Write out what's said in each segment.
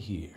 here.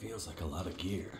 Feels like a lot of gear.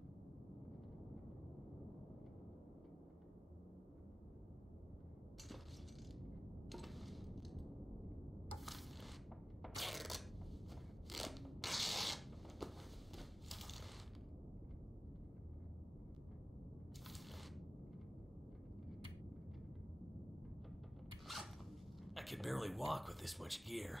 I can barely walk with this much gear.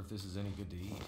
If this is any good to eat.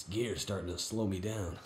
This gear's starting to slow me down.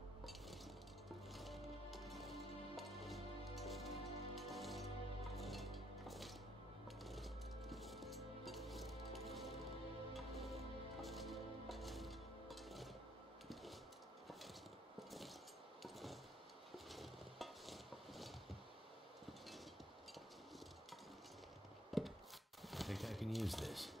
Can use this.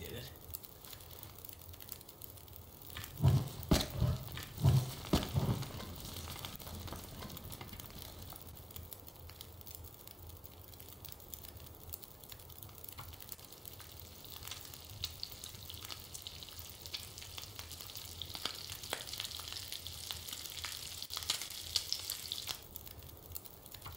did it.